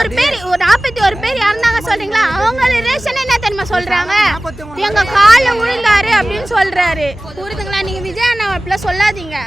ஒரு பேர் ஒரு நாற்பத்தி ஒரு பேர் இறந்தாங்க சொல்றீங்களா? அவங்க ரிலேஷன் என்ன தெரியுமா சொல்றாங்க? எங்க கால விழுந்தாரு அப்படின்னு சொல்றாரு. புரியுதுங்களா? நீங்க விஜய் அண்ணா அப்படிலாம் சொல்லாதீங்க.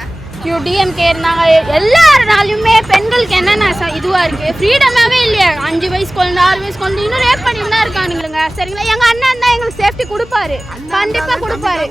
யூ டிஎம்கே இருந்தாங்க. எல்லாருனாலுமே பெண்களுக்கு என்னென்ன இதுவாக இருக்குது ஃப்ரீடமாகவே இல்லையா. அஞ்சு வயசு குழந்தை ஆறு வயசு குழந்தை இன்னும் ரேப் பண்ணி தான் இருக்கானுங்களுங்க சரிங்களா? எங்கள் அண்ணன் தான் எங்களுக்கு சேஃப்டி கொடுப்பாரு. கண்டிப்பாக கொடுப்பாரு.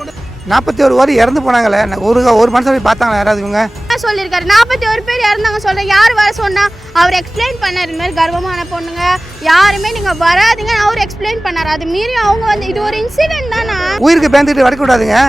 நாற்பத்தி ஒரு வாரி இறந்து போனாங்களே. ஒரு ஒரு மனுஷன் போய் பார்த்தாங்களா யாராவது இவங்க? சொல்லியிருக்காரு? நாற்பத்தி ஒரு பேர் இறந்தாங்க சொல்றேன். யார் வர சொன்னா அவர் எக்ஸ்பிளைன் பண்ணார். இந்த மாதிரி கர்வமான பொண்ணுங்க யாருமே நீங்க வராதீங்க அவர் எக்ஸ்பிளைன் பண்ணாரு. அது மீறி அவங்க வந்து இது ஒரு இன்சிடென்ட் தானா? உயிருக்கு பயந்துட்டு வடக்கூடாதுங்க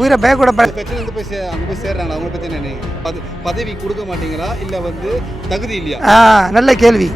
உயிரை பயக்கூட ப கட்சியிலேருந்து போய் சே அங்கே போய் சேர்றாங்களா? அவங்கள பற்றி? பத பதவி கொடுக்க மாட்டீங்களா? இல்லை வந்து தகுதி இல்லையா? ஆ நல்ல கேள்வி.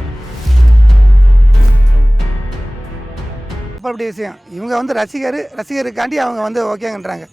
அப்படி விஷயம். இவங்க வந்து ரசிகர் ரசிகருக்காண்டி அவங்க வந்து ஓகேங்கன்றாங்க.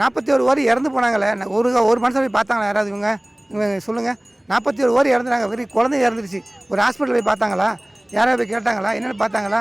நாற்பத்தி ஒரு வாரி இறந்து போனாங்களே ஒரு ஒரு மனுஷன் போய் பார்த்தாங்களா யாராவது இவங்க? இவங்க சொல்லுங்கள் நாற்பத்தி ஒரு வாரி இறந்துறாங்க வெறும் குழந்தை இறந்துருச்சு. ஒரு ஹாஸ்பிட்டல் போய் பார்த்தாங்களா? யாராவது போய் கேட்டாங்களா? என்னென்னு பார்த்தாங்களா?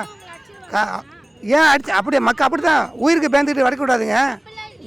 ஏன் அடிச்சு அப்படியே மக்கள் அப்படி தான் உயிருக்கு பயந்துக்கிட்டு வரக்கூடாதுங்க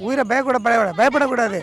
உயிரை பயக்கூட பய பயப்படக்கூடாது.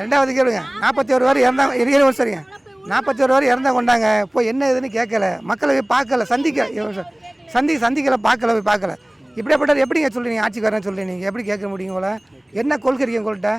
ரெண்டாவது கேளுங்க. நாற்பத்தி ஒரு வாரம் இறந்தாங்க இருபது வருஷம் சரிங்க. நாற்பத்தி ஒரு வாரம் இறந்தா கொண்டாங்க. போய் என்ன ஏதுன்னு கேட்கல. மக்களை போய் பார்க்கல சந்திக்க சந்தி சந்திக்கல பார்க்கல போய் பார்க்கல. இப்படியாப்பட்ட எப்படிங்க சொல்றீங்க ஆட்சிக்கு வரேன்னு சொல்லி நீங்கள் எப்படி கேட்க முடியும் உங்களை? என்ன கொள்கிறீங்க உங்கள்கிட்ட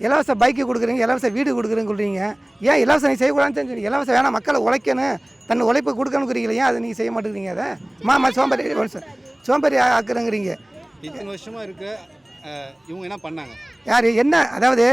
இலவச பைக்கு கொடுக்குறீங்க இலவச வீடு கொடுக்குறேன்னு சொல்கிறீங்க ஏன் இலவசம் நீ செய்யக்கூடாதுன்னு தெரிஞ்சு இலவசம் வேணாம் மக்களை உழைக்கணும். தன் உழைப்பு கொடுக்கணுங்கிறீங்க ஏன் அதை நீங்கள் செய்ய மாட்டேங்கிறீங்க அதை? மாமா சோம்பேறி. சோம்பேறி ஆக்குறேங்கிறீங்க. இத்தனை வருஷமா இருக்கிற அஹ், இவங்க என்ன பண்ணாங்க? யார்? என்ன? அதாவது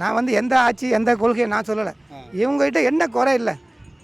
நான் வந்து எந்த ஆட்சி எந்த கொள்கையை நான் சொல்லலை. இவங்ககிட்ட என்ன குறை இல்லை.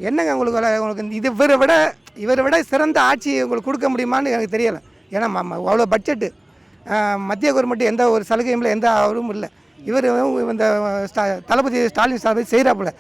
என்னங்க உங்களுக்கு? உங்களுக்கு இது இவரை விட இவரை விட சிறந்த ஆட்சி உங்களுக்கு கொடுக்க முடியுமான்னு எனக்கு தெரியலை. ஏன்னா அவ்வளோ பட்ஜெட்டு. மத்திய கவர்மெண்ட் எந்த ஒரு சலுகையும் இல்லை எந்த அவரும் இல்லை. இவர் இந்த ஸ்டா தளபதி ஸ்டாலின் சார் செய்கிறாப்புல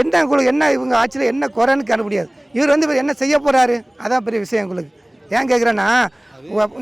என்ன உங்களுக்கு என்ன இவங்க ஆட்சியில் என்ன குறைன்னு காண முடியாது. இவர் வந்து இவர் என்ன செய்ய போகிறாரு அதான் பெரிய விஷயம் உங்களுக்கு ஏன் கேட்குறேன்னா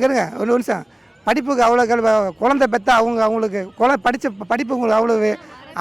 இருங்க ஒரு நிமிஷம். படிப்புக்கு அவ்வளோ குழந்தை பெற்றா அவங்க அவங்களுக்கு குழந்தை படித்த படிப்பு உங்களுக்கு அவ்வளோ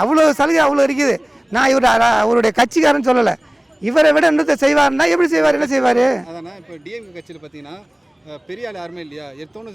அவ்வளோ சலுகை அவ்வளோ இருக்குது. நான் இவர் அவருடைய கட்சிக்காரன்னு சொல்லலை. இவரை விட இன்னொருத்த செய்வாருன்னா எப்படி செய்வார்? என்ன செய்வார்? இப்போ டிஎம்கே கட்சியில் பார்த்தீங்கன்னா பெரிய ஆள் யாருமே இல்லையா? எத்தோன்னு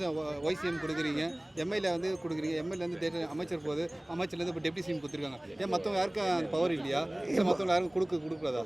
ஒய்சிஎம் கொடுக்குறீங்க எம்எல்ஏ வந்து கொடுக்குறீங்க எம்எல்ஏ வந்து அமைச்சர் போகுது அமைச்சர்லேருந்து இப்போ டெப்டி சிஎம் கொடுத்துருக்காங்க. ஏன் மற்றவங்க யாருக்கும் அந்த பவர் இல்லையா? இல்லை மற்றவங்க யாருக்கும் கொடுக்க கொடுக்குறதா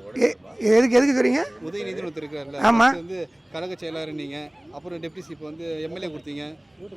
எதுக்கு எதுக்கு சொல்றீங்க உதயநிதினு ஒருத்தர் இருக்காருல்ல. வந்து கழக செயலாளர் நீங்க. அப்புறம் டெப்டி சிஎம் வந்து எம்எல்ஏ கொடுத்தீங்க.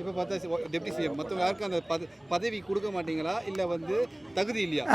இப்போ பார்த்தா டெப்டி சிஎம் மற்றவங்க யாருக்கும் அந்த பத பதவி கொடுக்க மாட்டீங்களா? இல்லை வந்து தகுதி இல்லையா?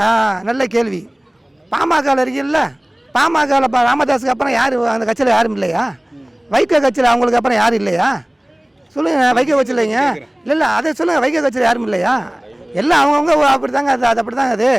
நல்ல கேள்வி. பாமகவில் இருக்கீங்கல்ல? பாமகவில் பா ராமதாஸுக்கு அப்புறம் யார் அந்த கட்சியில் யாரும் இல்லையா? வைகோ கட்சியில் அவங்களுக்கு அப்புறம் யாரும் இல்லையா? சொல்லுங்கள் வைகோ கட்சி இல்லைங்க இல்லை இல்லை அதை சொல்லுங்கள் வைகோ கட்சியில் யாரும் இல்லையா? எல்லாம் அவங்கவுங்க அப்படி தாங்க அது அது அப்படி தாங்க அது.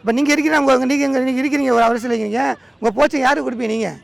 இப்போ நீங்கள் இருக்கிறீங்க உங்கள் நீங்கள் இங்கே நீங்கள் இருக்கிறீங்க ஒரு அரசியல் இருக்கீங்க உங்கள் போச்சு யாருக்கு கொடுப்பீங்க நீங்கள்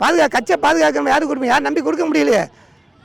பாதுகா கட்சியை பாதுகாக்கணும் யாருக்கு கொடுப்பீங்க? யாரும் நம்பி கொடுக்க முடியலையே.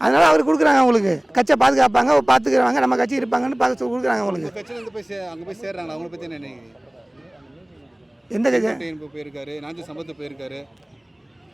அதனால அவர் கொடுக்குறாங்க அவங்களுக்கு கட்சியை பாதுகாப்பாங்க பார்த்துக்கிறாங்க நம்ம கட்சி இருப்பாங்கன்னு சொல்லி கொடுக்குறாங்க அவங்களுக்கு அங்கே போய் அவங்கள பற்றி என்ன எந்த கட்சி? போயிருக்காரு நாஞ்சி சம்பத்து போயிருக்காரு.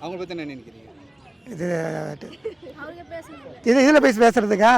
அவங்கள பற்றி என்ன நினைக்கிறீங்க? இது இது இதில் பேசி பேசுறதுக்கா?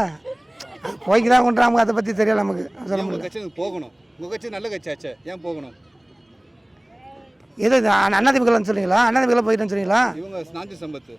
போய்க்கு தான் கொண்டுறாங்க அதை பற்றி தெரியல நமக்கு. சொல்ல கட்சிக்கு போகணும்? உங்கள் கட்சி நல்ல கட்சி ஆச்சே. ஏன் போகணும்? எது இது அண்ணா- அண்ணாதிமுகலன்னு சொன்னீங்களா அண்ணாதிமுகல போயிட்டேன்னு சொன்னீங்களா இவங்க நாஞ்சி சம்பத்து.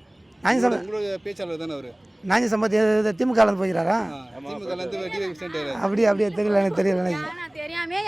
நாஞ்சி சம்பத் பேச்சாளர் தானே அவர்? நாஞ்சி சம்பத் எது திமுகலேருந்து போகிறாரா திமுகலேருந்து டிவை சென்டர் அப்படி அப்படியே தெரியல எனக்கு தெரியல எனக்கு தெரியாமே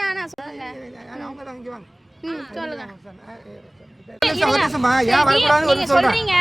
சொல்றீங்க.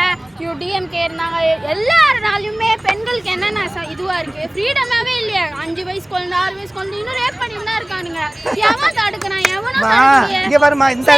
யூ டிஎம்கே இருந்தாங்க. எல்லாருனாலுமே பெண்களுக்கு என்னென்ன இதுவா இருக்கு? ஃப்ரீடமாவே இல்லையா. அஞ்சு வயசு குழந்தை ஆறு வயசு குழந்தை இன்னும் ரேப் பண்ணிட்டு தான் இருக்கானுங்க. எவன் தடுக்கிறான் எவனும் தடுக்கலையே. இங்கே பாருமா இந்த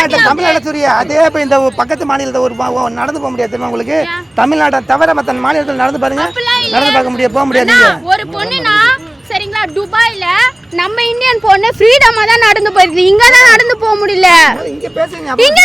வாட்டி தமிழ்நாடு சூரிய அதே இப்போ இந்த பக்கத்து மாநிலத்தில் ஒரு நடந்து போக முடியாது தெரியுமா உங்களுக்கு? தமிழ்நாட்டை தவிர மற்ற மாநிலத்தில் நடந்து பாருங்க. நடந்து பார்க்க முடியாது போக முடியாது ஒரு பொண்ணுனா சரிங்களா துபாயில நம்ம இந்தியன் பொண்ணு ஃப்ரீடமா தான் நடந்து போயிருக்கு. இங்க தான் நடந்து போக முடியல. இங்கே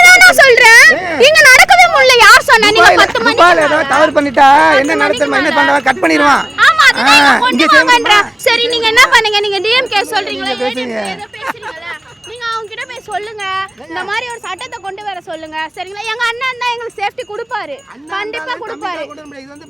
தான் நான் சொல்றேன். இங்க நடக்கவே முடியல. யார் சொன்னா? நீங்க துபாயில பத்து துபாயில ஏதோ தவறு பண்ணிட்டா என்ன நடத்த என்ன பண்ணுவா கட் பண்ணிடுவான். ஆமா அதுதான் இங்க கொண்டு வாங்கன்ற சரி நீங்க என்ன பண்ணீங்க? நீங்க டிஎம்கே சொல்றீங்களா? பேசுங்க. ஏதோ பேசுறீங்களா நீங்க அவங்க கிட்ட போய் சொல்லுங்க. இந்த மாதிரி ஒரு சட்டத்தை கொண்டு வர சொல்லுங்க. சரிங்களா? எங்க அண்ணன் தான் எங்களுக்கு சேஃப்டி கொடுப்பாரு. கண்டிப்பா கொடுப்பாரு. இது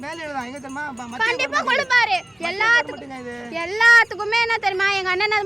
கண்டிப்பா கொடுப்பாரு. எல்லாத்துக்கும் எல்லாத்துக்குமே என்ன தெரியுமா? எங்க அண்ணன்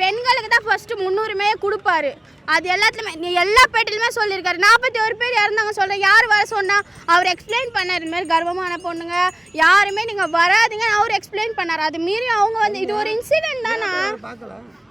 பெண்களுக்கு தான் ஃபர்ஸ்ட் முன்னுரிமையே கொடுப்பாரு. அது எல்லாத்துலயுமே எல்லா பேட்டிலுமே சொல்லியிருக்காரு. நாற்பத்தி ஒரு பேர் இறந்தாங்க சொல்றேன். யார் வர சொன்னா? அவர் எக்ஸ்பிளைன் பண்ணார். இந்த மாதிரி கர்வமான பொண்ணுங்க. யாருமே நீங்க வராதீங்க அவர் எக்ஸ்பிளைன் பண்ணாரு. அது மீறி அவங்க வந்து இது ஒரு இன்சிடென்ட் தானா?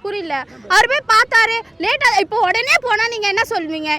புரியல. அவர் போய் பார்த்தாரு லேட்டா இப்போ உடனே போனா நீங்க என்ன சொல்வீங்க?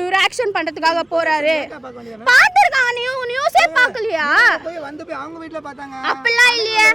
இவர் ஆக்ஷன் பண்றதுக்காக போறாரு. பார்த்துருக்காங்க நியூ நியூஸே பார்க்கலையா? போய் வந்து போய் அவங்க வீட்டில் பார்த்தாங்க. அப்படிலாம் இல்லையே.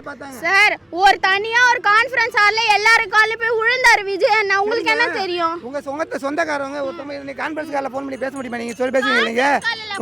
சார் ஒரு தனியா ஒரு கான்ஃபரன்ஸ் ஹால்ல எல்லாரும் காலையும் போய் விழுந்தாரு விஜய் அண்ணா. உங்களுக்கு என்ன தெரியும்? உங்க சொந்த சொந்தக்காரவங்க ஒருத்தவங்க இன்னைக்கு கான்ஃபரன்ஸ் காலில் ஃபோன் பண்ணி பேச முடியுமா? நீங்க சொல்லி பேசுவீங்க இல்லைங்க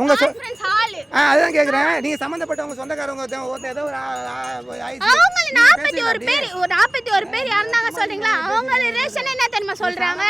உங்க கான்ஃபரன்ஸ் ஹால் ஆ அதுதான் கேட்குறேன் நீங்க சம்மந்தப்பட்டவங்க சொந்தக்காரவங்க ஒருத்தன் ஏதோ ஒரு. அவங்க நீங்க நாற்பத்தி பேசுங்க ஒரு அப்படியே. பேர் ஒரு நாற்பத்தி ஒரு பேர் இறந்தாங்க சொல்றீங்களா? அவங்க ரிலேஷன் என்ன தெரியுமா சொல்றாங்க?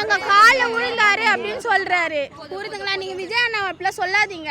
எங்க கால விழுந்தாரு அப்படின்னு சொல்றாரு. புரியுதுங்களா? நீங்க விஜய் அண்ணா அப்படிலாம் சொல்லாதீங்க.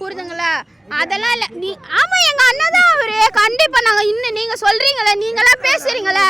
கூறுதுங்களா? அதெல்லாம் இல்லை. நீ ஆமாம் எங்கள் அண்ணன் தான் அவரு. கண்டிப்பாக நாங்கள் இன்னும் நீங்கள் சொல்கிறீங்களே நீங்களாம் பேசுகிறீங்களே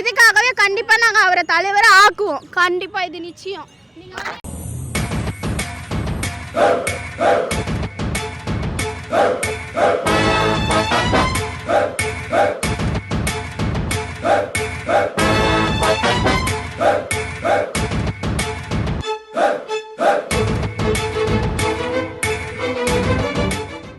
இதுக்காகவே கண்டிப்பாக நாங்கள் அவரை தலைவரை ஆக்குவோம். கண்டிப்பாக இது நிச்சயம். நீங்கள்